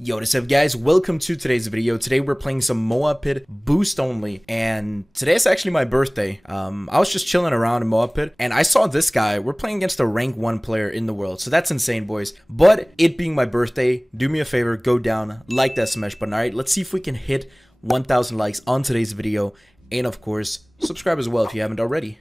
Yo, what's up guys? Welcome to today's video. Today we're playing some Moa Pit boost only and today is actually my birthday. Um, I was just chilling around in Moa Pit and I saw this guy. We're playing against a rank 1 player in the world, so that's insane boys. But it being my birthday, do me a favor, go down, like that smash button, alright? Let's see if we can hit 1000 likes on today's video and of course, subscribe as well if you haven't already.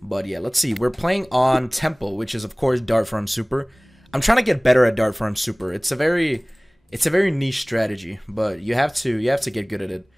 But yeah, let's see. We're playing on Temple, which is of course Dart Farm Super. I'm trying to get better at Dart Farm Super. It's a very it's a very niche strategy, but you have to you have to get good at it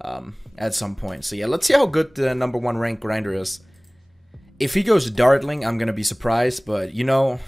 um, at some point. So yeah, let's see how good the number one rank grinder is. If he goes dartling, I'm gonna be surprised, but you know,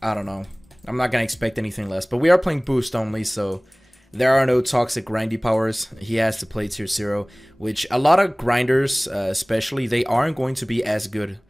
I don't know. I'm not gonna expect anything less. But we are playing boost only, so there are no toxic grindy powers. He has to play tier zero, which a lot of grinders, uh, especially, they aren't going to be as good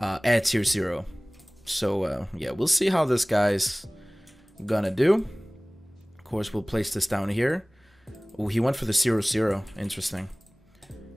uh, at tier zero. So uh, yeah, we'll see how this guy's gonna do course, we'll place this down here. Oh, he went for the 0, 0. Interesting.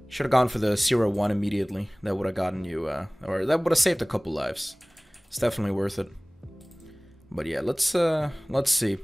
Should have gone for the 0, 1 immediately. That would have gotten you, uh, or that would have saved a couple lives. It's definitely worth it. But yeah, let's, uh, let's see.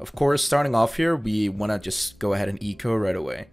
Of course, starting off here, we want to just go ahead and eco right away.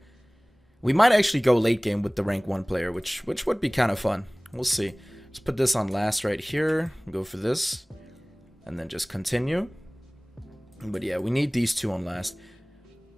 We might actually go late game with the rank 1 player, which, which would be kind of fun. We'll see. Let's put this on last right here. Go for this. And then just continue. But yeah, we need these two on last.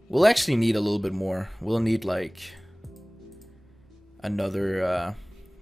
We'll actually need a little bit more. We'll need like another uh,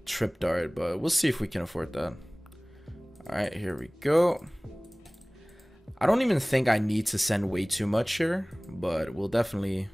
trip dart, but we'll see if we can afford that. Alright, here we go. I don't even think I need to send way too much here, but we'll definitely...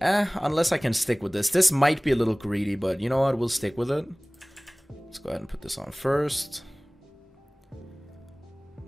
Eh, unless I can stick with this. This might be a little greedy, but you know what? We'll stick with it. Let's go ahead and put this on first.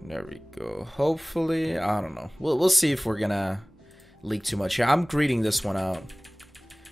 There we go. Hopefully, I don't know. We'll, we'll see if we're gonna leak too much here. I'm greeding this one out.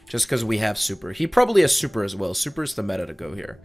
Just because we have super. He probably has super as well. Super is the meta to go here.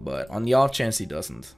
But on the off chance he doesn't.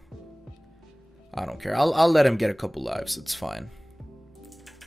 I don't care. I'll, I'll let him get a couple lives. It's fine.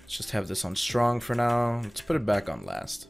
Let's just have this on strong for now. Let's put it back on last.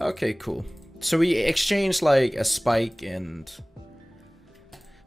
Okay, cool. So we exchanged like a spike and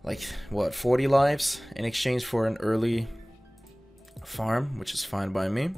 like what 40 lives in exchange for an early farm which is fine by me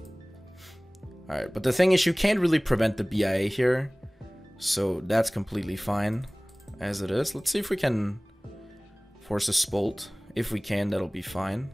all right but the thing is you can't really prevent the BIA here so that's completely fine as it is let's see if we can force a spolt if we can that'll be fine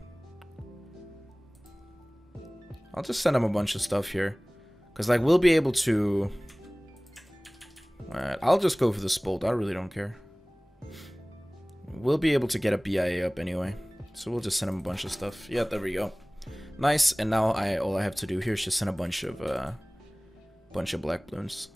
I'll just send him a bunch of stuff here because like we'll be able to Alright, I'll just go for the spolt. I really don't care. We'll be able to get a BIA up anyway. So we'll just send him a bunch of stuff. Yeah, there we go. Nice, and now I all I have to do here is just send a bunch of uh bunch of black balloons.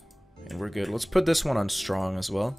And we're good. Let's put this one on strong as well.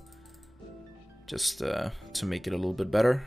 Just uh, to make it a little bit better.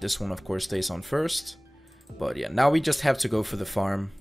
This one of course stays on first. But yeah, now we just have to go for the farm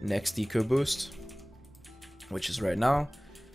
next eco boost. Which is right now.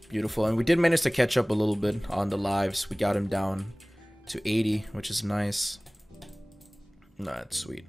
Beautiful. And we did manage to catch up a little bit on the lives. We got him down to 80, which is nice. That's sweet.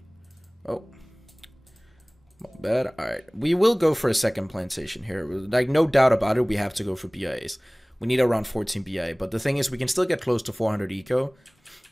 Oh. Not bad. Alright. We will go for a second plantation here. Like, no doubt about it, we have to go for BIAs. We need around 14 BIA. But the thing is, we can still get close to 400 eco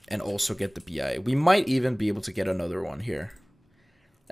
and also get the BIA. We might even be able to get another one here.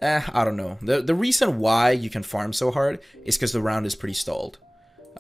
Eh, I don't know. The, the reason why you can farm so hard is because the round is pretty stalled.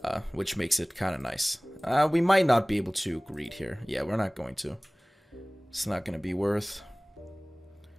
Uh, which makes it kind of nice. Uh, we might not be able to greed here. Yeah, we're not going to. It's not going to be worth.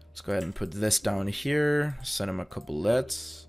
Let's go ahead and put this down here. Send him a couple lets.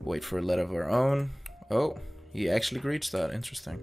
Wait for a let of our own. Oh, he actually greeds that. Interesting.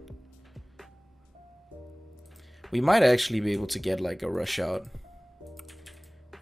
We might actually be able to get like a rush out.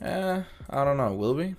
Eh, I don't know. Will we?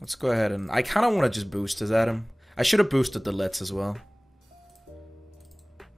Let's go ahead and... I kind of want to just boost his Adam. I should have boosted the lets as well.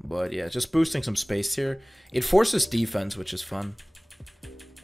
But yeah, just boosting some space here. It forces defense, which is fun.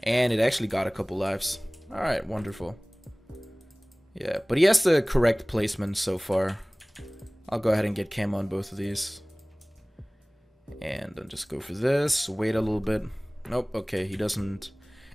And it actually got a couple lives. Alright, wonderful. Yeah, but he has the correct placement so far. I'll go ahead and get cam on both of these. And then just go for this. Wait a little bit. Nope, okay, he doesn't...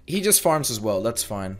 He just farms as well, that's fine.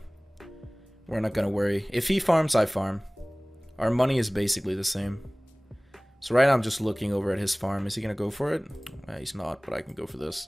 We're not gonna worry. If he farms, I farm. Our money is basically the same. So right now I'm just looking over at his farm. Is he going to go for it? Uh, he's not, but I can go for this.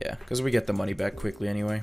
Yeah, because we get the money back quickly anyway.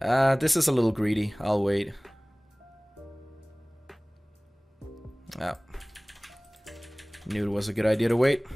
Uh, this is a little greedy. I'll wait. Oh. Knew it was a good idea to wait.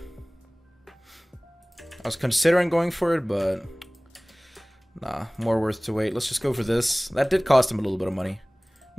I was considering going for it, but... Nah, more worth to wait. Let's just go for this. That did cost him a little bit of money.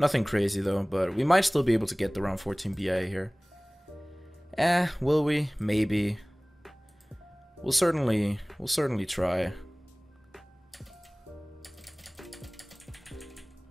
Nothing crazy, though, but we might still be able to get the round 14 BIA here. Eh, will we? Maybe. We'll certainly... We'll certainly try.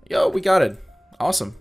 Yo, we got it. Awesome.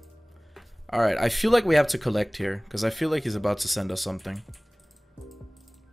Alright, I feel like we have to collect here, because I feel like he's about to send us something.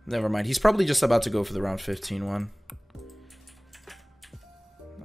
Never mind. He's probably just about to go for the round 15 one.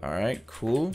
Alright, cool.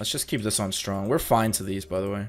Let's just keep this on strong. We're fine to these, by the way.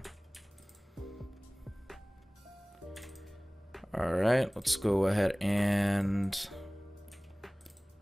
Alright, let's go ahead and...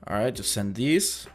Alright, just send these.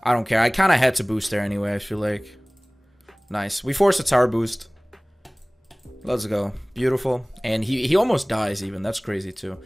I don't care. I kind of had to boost there anyway, I feel like. Nice. We forced a tower boost. Let's go. Beautiful. And he, he almost dies even. That's crazy too.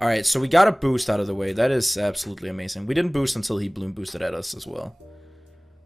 Alright, so we got a boost out of the way. That is absolutely amazing. We didn't boost until he bloon boosted at us as well.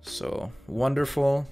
So, wonderful.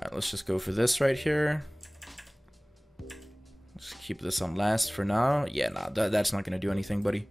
Alright, let's just go for this right here. Let's keep this on last for now. Yeah, nah, that, that's not going to do anything, buddy.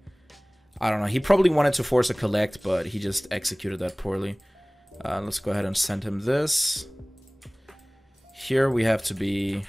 I don't know. He probably wanted to force a collect, but he just executed that poorly. Uh, let's go ahead and send him this. Here we have to be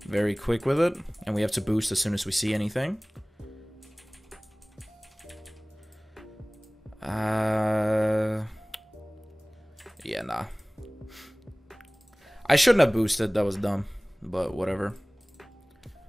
very quick with it, and we have to boost as soon as we see anything. Uh, yeah, nah. I shouldn't have boosted, that was dumb, but whatever.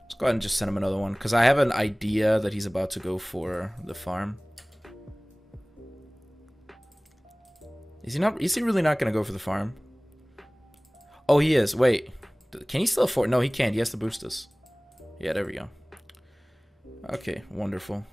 Let's go ahead and just send him another one, because I have an idea that he's about to go for the farm. Is he not? Is he really not going to go for the farm? Oh, he is. Wait. Can he still afford? No, he can't. He has to boost us. Yeah, there we go. Okay, wonderful.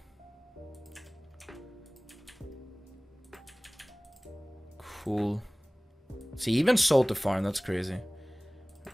Cool. See, even sold the farm. That's crazy.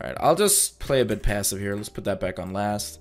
Alright, I'll just play a bit passive here. Let's put that back on last.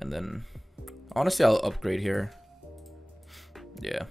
And then, honestly, I'll upgrade here. Yeah,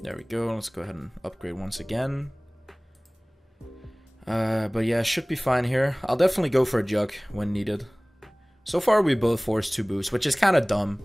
there we go. Let's go ahead and upgrade once again. Uh, but yeah, should be fine here. I'll definitely go for a Jug when needed. So far, we both forced two boosts, which is kind of dumb.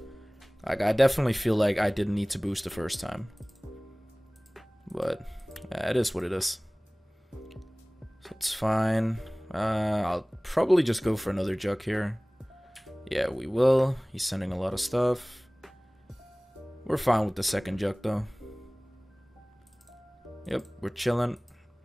Like, I definitely feel like I didn't need to boost the first time. But, yeah, it is what it is. So it's fine. Uh, I'll probably just go for another Jug here. Yeah, we will. He's sending a lot of stuff. We're fine with the second Jug, though. Yep, we're chilling.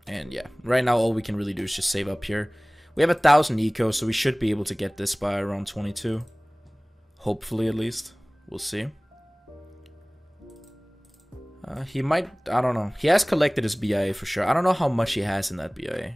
And yeah, right now all we can really do is just save up here. We have a thousand eco, so we should be able to get this by around 22. Hopefully, at least. We'll see. Uh, he might, I don't know. He has collected his BIA for sure. I don't know how much he has in that BIA.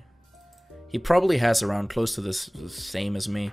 He probably has around close to this same as me.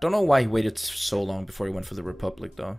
Don't know why he waited so long before he went for the Republic though.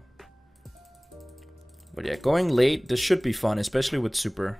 But yeah, going late, this should be fun, especially with Super.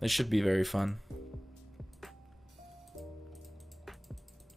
This should be very fun.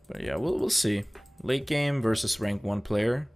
But yeah, we'll, we'll see. Late game versus rank 1 player.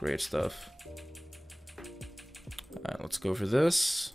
Great stuff. Alright, let's go for this.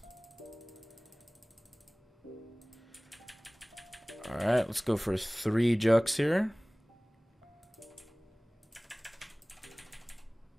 Alright, let's go for three jugs here.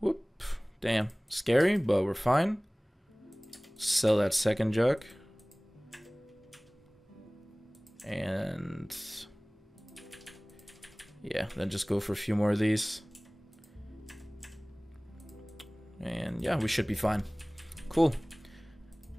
Whoop. Damn. Scary, but we're fine. Sell that second jug. And yeah, then just go for a few more of these. And yeah, we should be fine. Cool.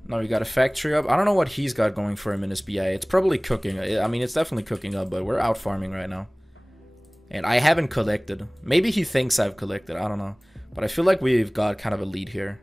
Now we got a factory up. I don't know what he's got going for him in his BI. It's probably cooking. I mean, it's definitely cooking up, but we're out farming right now. And I haven't collected. Maybe he thinks I've collected. I don't know. But I feel like we've got kind of a lead here.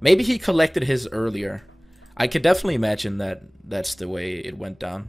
Maybe he collected his earlier. I could definitely imagine that that's the way it went down.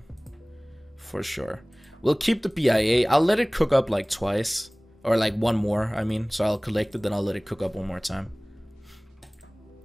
For sure. We'll keep the BIA. I'll let it cook up like twice. Or like one more, I mean. So I'll collect it, then I'll let it cook up one more time.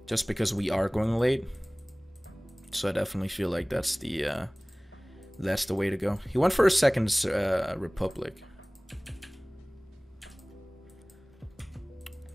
Just because we are going late. So I definitely feel like that's the uh, that's the way to go. He went for a second uh, Republic.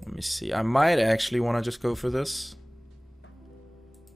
Let me see. I might actually want to just go for this.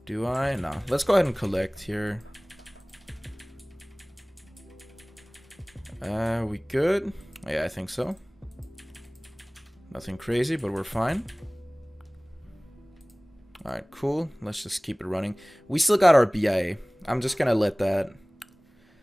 Do I? No. Let's go ahead and collect here. Uh, we good? Yeah, I think so. Nothing crazy, but we're fine. Alright, cool. Let's just keep it running. We still got our BIA. I'm just gonna let that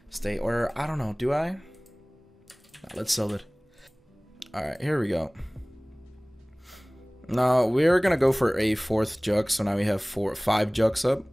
stay. Or, I don't know, do I? Let's sell it. Alright, here we go. Now, we're gonna go for a fourth jug, so now we have four, five jugs up.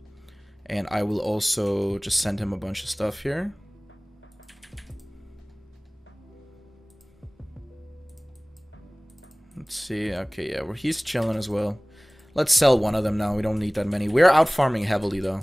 And I will also just send him a bunch of stuff here. Let's see. Okay, yeah, well, he's chilling as well. Let's sell one of them now. We don't need that many. We're out farming heavily, though.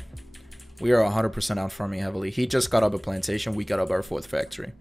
We are 100% out farming heavily. He just got up a plantation. We got up our fourth factory.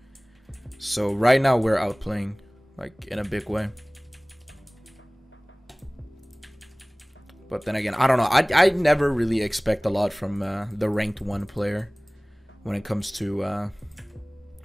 So right now we're outplaying, like, in a big way. But then again, I don't know. I, I never really expect a lot from uh, the ranked one player when it comes to uh,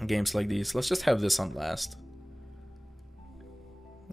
games like these. Let's just have this on last.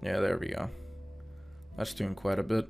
Yeah, there we go. That's doing quite a bit.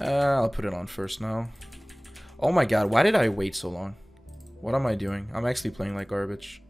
Uh, I'll put it on first now. Oh my god, why did I wait so long? What am I doing? I'm actually playing like garbage.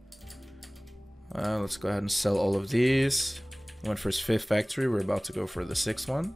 Uh, let's go ahead and sell all of these. Went for his fifth factory. We're about to go for the sixth one.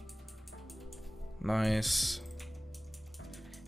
Nice.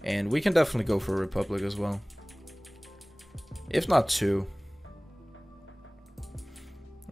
And we can definitely go for a Republic as well. If not two.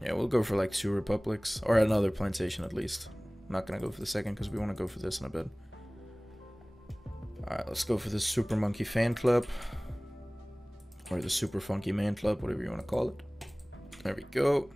Yeah, we'll go for like two Republics. Or another plantation at least. I'm not going to go for the second because we want to go for this in a bit. Alright, let's go for the Super Monkey Fan Club. Or the Super Funky Man Club, whatever you want to call it. There we go.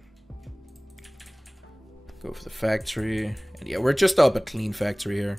Go for the factory. And yeah, we're just up a clean factory here.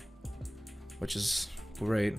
Which is great.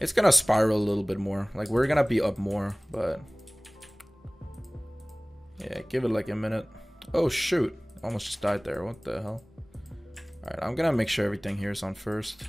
It's gonna spiral a little bit more. Like, we're gonna be up more, but... Yeah, give it like a minute. Oh, shoot. Almost just died there. What the hell? Alright, I'm gonna make sure everything here is on first.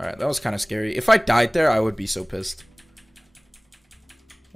Alright, that was kind of scary. If I died there, I would be so pissed.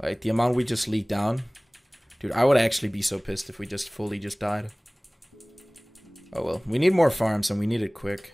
Like, the amount we just leaked down. Dude, I would actually be so pissed if we just fully just died. Oh well, we need more farms and we need it quick.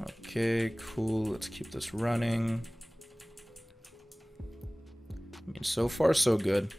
Okay, cool. Let's keep this running. I mean, so far so good.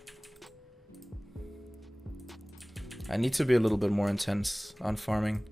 I need to be a little bit more intense on farming.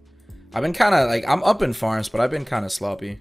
I've been kind of like, I'm up in farms, but I've been kind of sloppy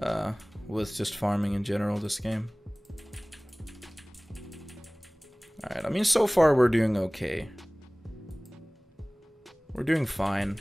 uh, with just farming in general this game. Alright, I mean, so far we're doing okay. We're doing fine.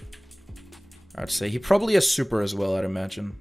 I'd say he probably has super as well, I'd imagine.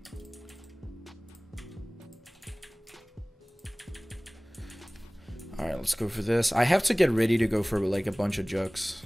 Alright, let's go for this. I have to get ready to go for like a bunch of jugs.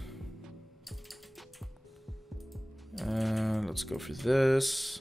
Uh, let's go for this.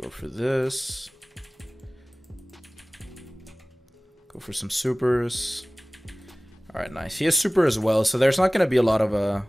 Go for this. Go for some supers. Alright, nice. He has super as well, so there's not going to be a lot of, uh,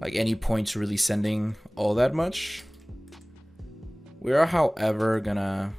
like, any points really sending all that much. We are, however, gonna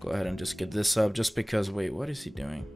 go ahead and just get this up just because, wait, what is he doing?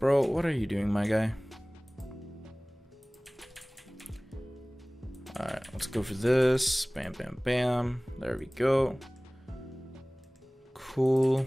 Bro, what are you doing, my guy? Alright, let's go for this. Bam, bam, bam. There we go. Cool.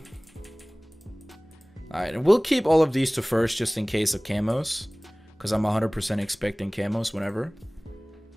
Alright, and we'll keep all of these to first just in case of camos. Because I'm 100% expecting camos whenever.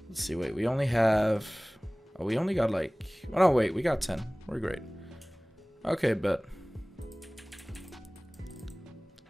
Let's see, wait, we only have... Oh, we only got like... Oh, no, wait, we got 10. We're great. Okay, but...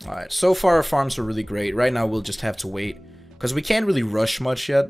Alright, so far our farms are really great. Right now we'll just have to wait. Because we can't really rush much yet.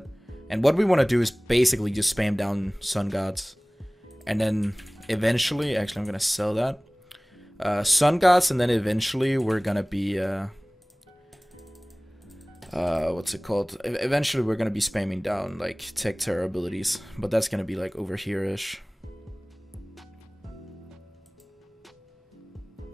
And what we want to do is basically just spam down Sun Gods. And then eventually, actually I'm going to sell that. Uh, Sun Gods and then eventually we're going to be... Uh, uh, what's it called? Eventually we're going to be spamming down like Tech Terror abilities. But that's going to be like over here-ish.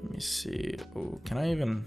Let me see. Oh, can I even...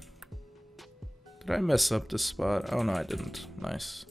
Did I mess up this spot? Oh no, I didn't. Nice.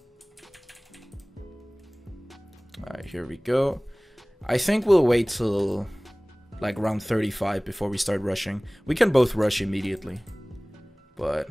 Alright, here we go. I think we'll wait till like round 35 before we start rushing. We can both rush immediately. But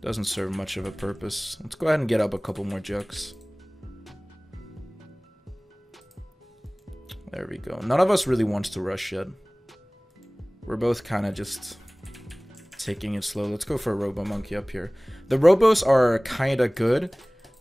doesn't serve much of a purpose. Let's go ahead and get up a couple more jugs. There we go. None of us really wants to rush yet. We're both kind of just taking it slow. Let's go for a Robo Monkey up here. The Robos are kind of good,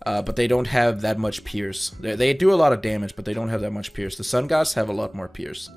uh, but they don't have that much pierce. They, they do a lot of damage, but they don't have that much pierce. The Sun Gods have a lot more pierce.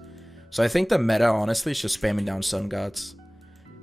So I think the meta, honestly, is just spamming down Sun Gods.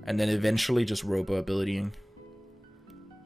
And then eventually just Robo abilitying.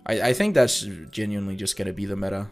I, I think that's genuinely just going to be the meta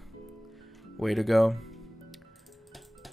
way to go.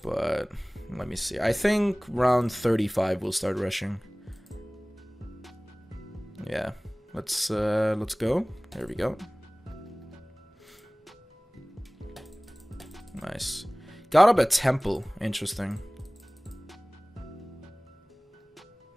But let me see. I think round 35 we'll start rushing. Yeah. Let's uh let's go. There we go. Nice. Got up a temple. Interesting.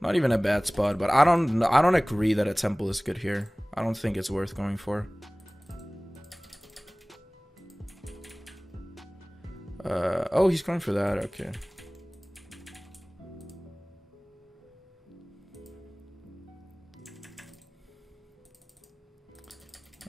Not even a bad spot, but I don't I don't agree that a temple is good here. I don't think it's worth going for. Uh, oh, he's going for that. Okay.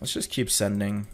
Let's just keep sending.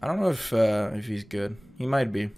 I don't know if uh, if he's good. He might be.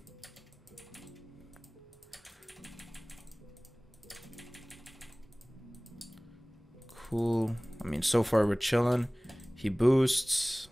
Cool. I mean, so far we're chilling. He boosts.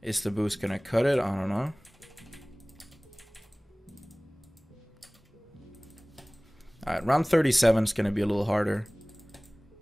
Is the boost gonna cut it? I don't know. Alright, round 37 is going to be a little harder.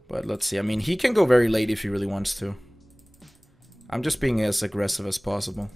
But let's see. I mean, he can go very late if he really wants to. I'm just being as aggressive as possible.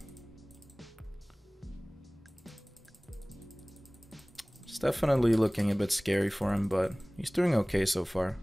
It's definitely looking a bit scary for him, but he's doing okay so far.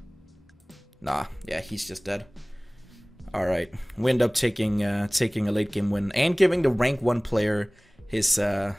Nah, yeah, he's just dead. Alright, we end up taking, uh, taking a late game win and giving the rank 1 player his... Uh,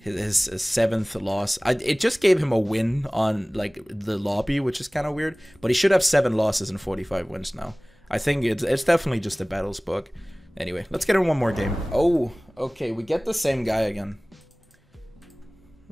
his, his seventh loss. I, it just gave him a win on like the lobby, which is kind of weird. But he should have seven losses and 45 wins now. I think it's it's definitely just a battles book. Anyway, let's get in one more game. Oh, okay, we get the same guy again.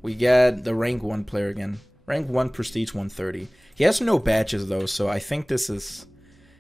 We get the rank 1 player again. Rank 1 Prestige 130. He has no badges though, so I think this is...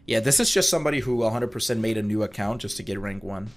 Yeah, this is just somebody who 100% made a new account just to get rank 1.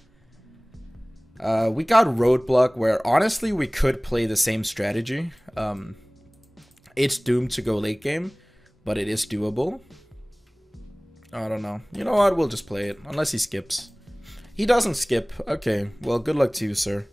Uh, we got Roadblock, where honestly we could play the same strategy. Um, it's doomed to go late game, but it is doable. I don't know. You know what? We'll just play it, unless he skips. He doesn't skip. Okay, well, good luck to you, sir.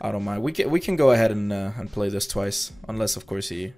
I don't mind. We can we can go ahead and uh, and play this twice, unless of course he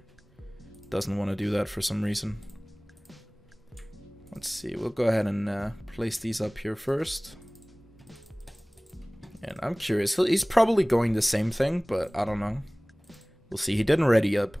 doesn't want to do that for some reason. Let's see. We'll go ahead and uh, place these up here first. And I'm curious. He's probably going the same thing, but I don't know. We'll see. He didn't ready up.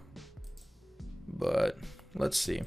But let's see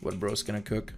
what bro's gonna cook.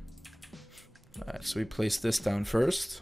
Alright, so we place this down first.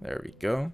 There we go.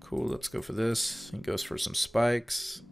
Cool, let's go for this. He goes for some spikes.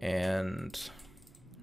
And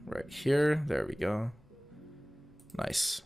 right here, there we go. Nice.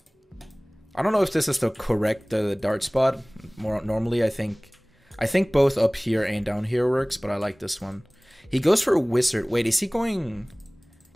I don't know if this is the correct uh, dart spot. More normally, I think, I think both up here and down here works, but I like this one. He goes for a wizard. Wait, is he going?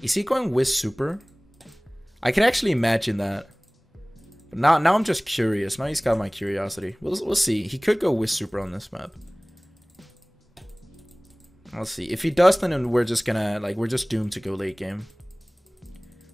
Is he going with super? I can actually imagine that. But now, now I'm just curious. Now he's got my curiosity. We'll, we'll see. He could go with super on this map. Let's see. If he does, then we're just gonna like we're just doomed to go late game.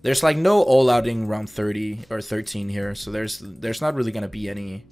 There's like no all-outing round 30 or 13 here, so there's there's not really gonna be any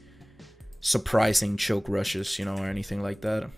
surprising choke rushes, you know, or anything like that.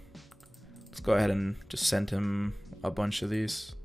Let's go ahead and just send him a bunch of these.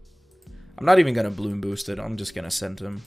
I'm not even gonna bloon boost it. I'm just gonna send him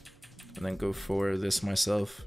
and then go for this myself.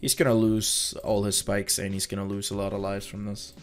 He's gonna lose all his spikes and he's gonna lose a lot of lives from this.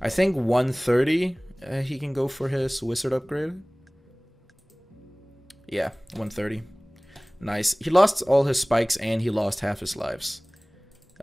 I think 130 uh, he can go for his wizard upgrade. Yeah, 130. Nice. He lost all his spikes and he lost half his lives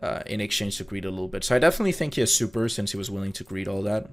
uh, in exchange to greed a little bit. So I definitely think he is super since he was willing to greed all that.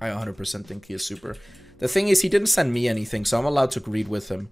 I 100% think he is super. The thing is, he didn't send me anything, so I'm allowed to greed with him.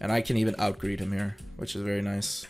And I can even outgreed him here, which is very nice.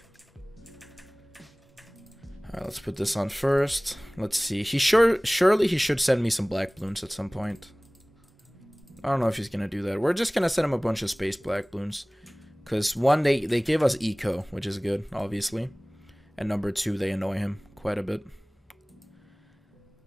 Alright, let's put this on first. Let's see. He sure surely he should send me some black balloons at some point. I don't know if he's gonna do that. We're just gonna send him a bunch of space black balloons. Cause one, they, they give us eco, which is good, obviously. And number two, they annoy him quite a bit.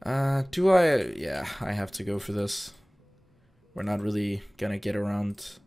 Uh, do I... Yeah, I have to go for this. We're not really gonna get around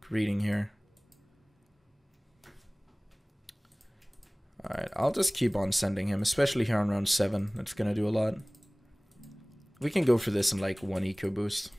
greeding here. Alright, I'll just keep on sending him, especially here on round 7. It's gonna do a lot. We can go for this in like one eco boost.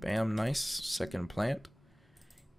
Bam, nice. Second plant.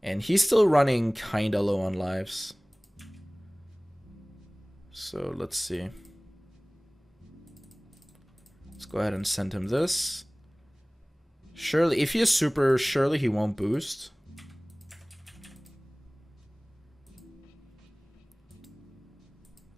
And he's still running kinda low on lives. So let's see. Let's go ahead and send him this. Surely, if he is super, surely he won't boost.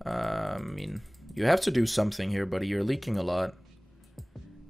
Uh, I mean, you have to do something here, buddy. You're leaking a lot.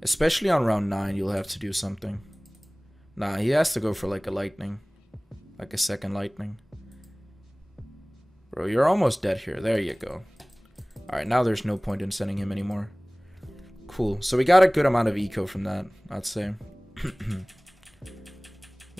Especially on round 9, you'll have to do something. Nah, he has to go for like a lightning. Like a second lightning. Bro, you're almost dead here. There you go. Alright, now there's no point in sending him anymore. Cool. So we got a good amount of eco from that, I'd say.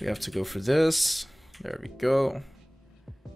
we have to go for this. There we go.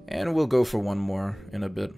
And we'll go for one more in a bit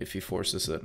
if he forces it.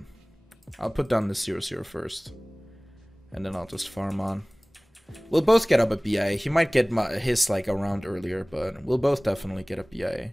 I'll put down the 0 0 first. And then I'll just farm on. We'll both get up a BIA. He might get my, his like around earlier, but we'll both definitely get a BIA.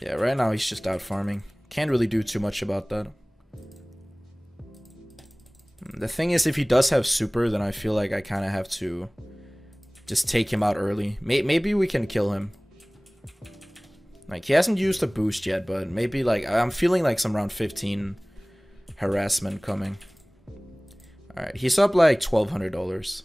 Yeah, right now he's just out farming. Can't really do too much about that. Hmm, the thing is, if he does have super, then I feel like I kind of have to just take him out early. Maybe we can kill him. Like, he hasn't used a boost yet, but maybe, like, I'm feeling like some round 15 harassment coming. Alright, he's up like $1,200.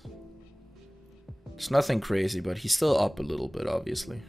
It's nothing crazy, but he's still up a little bit, obviously.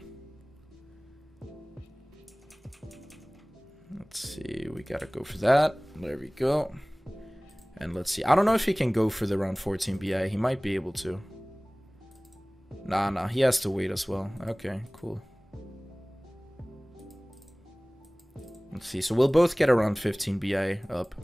Let's see, we gotta go for that. There we go. And let's see. I don't know if he can go for the round 14 BI. He might be able to. Nah, nah. He has to wait as well. Okay, cool. Let's see. So we'll both get around 15 BI up.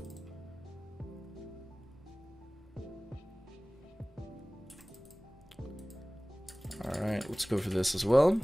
Alright, let's go for this as well.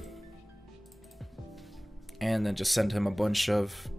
And then just send him a bunch of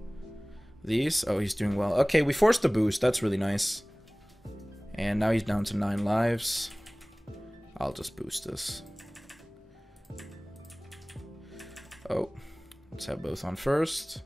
these. Oh, he's doing well. Okay, we forced the boost. That's really nice. And now he's down to 9 lives. I'll just boost this. Oh, let's have both on first.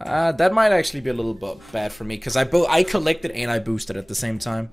Uh, that might actually be a little bad for me because I I collected and I boosted at the same time.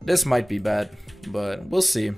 This might be bad, but we'll see.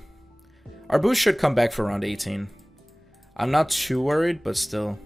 Our boost should come back for round 18. I'm not too worried, but still.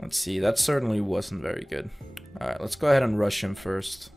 Let's see, that certainly wasn't very good. Alright, let's go ahead and rush him first.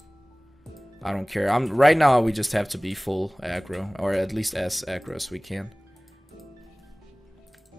I don't care. I'm Right now, we just have to be full aggro, or at least as aggro as we can.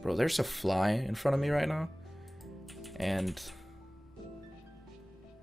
Bro, there's a fly in front of me right now and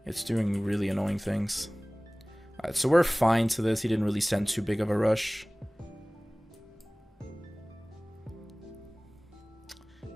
it's doing really annoying things. Alright, so we're fine to this. He didn't really send too big of a rush.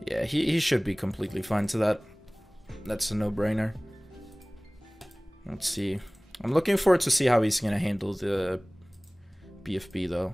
Yeah, he, he should be completely fine to that. That's a no-brainer. Let's see. I'm looking forward to see how he's going to handle the BFB, though.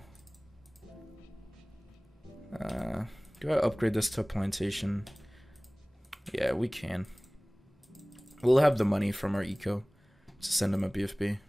Uh, do I upgrade this to a plantation? Yeah, we can. We'll have the money from our eco to send him a BFB.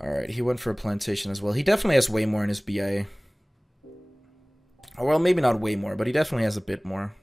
Alright, he went for a plantation as well. He definitely has way more in his BIA. well, maybe not way more, but he definitely has a bit more.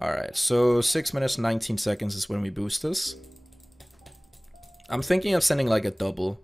Alright, so 6 minutes 19 seconds is when we boost this. I'm thinking of sending like a double.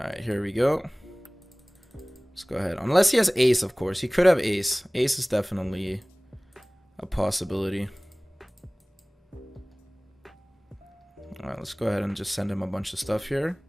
Alright, here we go. Let's go ahead. Unless he has ace, of course. He could have ace. Ace is definitely a possibility. Alright, let's go ahead and just send him a bunch of stuff here.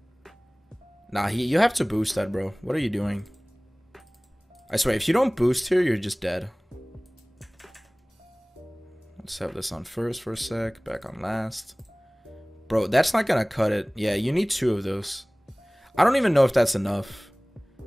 Nah, he, you have to boost that, bro. What are you doing? I swear, if you don't boost here, you're just dead. Let's have this on first for a sec, back on last. Bro, that's not gonna cut it. Yeah, you need two of those. I don't even know if that's enough.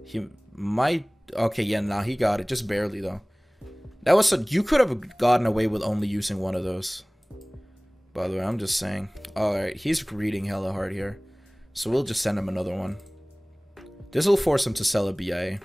He might... Okay, yeah, nah, he got it. Just barely, though. That was... A, you could have gotten away with only using one of those. By the way, I'm just saying. Alright, he's reading hella hard here. So we'll just send him another one. This will force him to sell a BIA.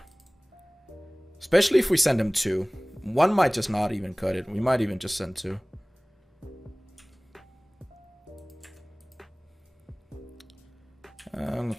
Especially if we send him two. One might just not even cut it. We might even just send two.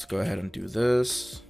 Let's go ahead and do this.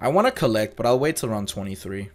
I want to collect, but I'll wait till round 23.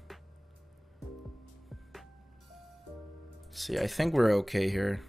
See, I think we're okay here.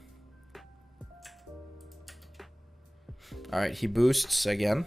Alright, he boosts again.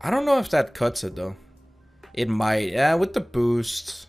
I don't know if that cuts it, though. It might. Yeah, with the boost.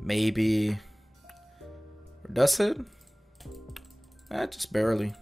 Maybe. Or does it? Eh, just barely.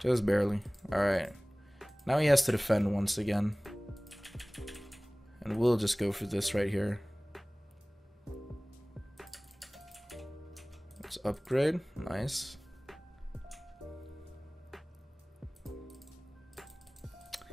Just barely. Alright. Now he has to defend once again. And we'll just go for this right here. Let's upgrade. Nice.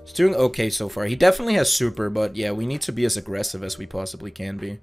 He's doing okay so far. He definitely has super, but yeah, we need to be as aggressive as we possibly can be.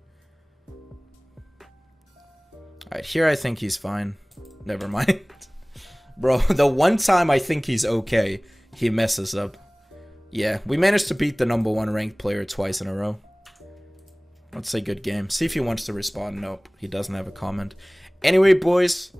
Alright, here I think he's fine. Never mind. Bro, the one time I think he's okay, he messes up. Yeah, we managed to beat the number one ranked player twice in a row. Let's say good game. See if he wants to respond. Nope, he doesn't have a comment. Anyway, boys,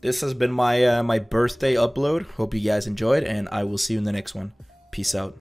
this has been my uh, my birthday upload. Hope you guys enjoyed, and I will see you in the next one. Peace out.